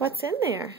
What's in there?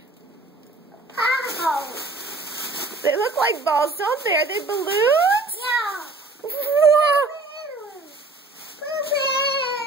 Balls. They look like balls, don't they? Are they balloons? Yeah. Whoa!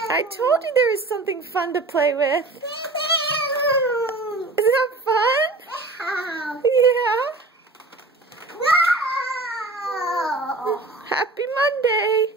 I told you there was something fun to play with. Isn't that fun? Yeah. Wow. Happy Monday.